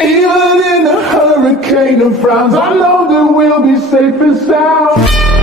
Even in a hurricane of frowns, I know that we'll be safe and sound.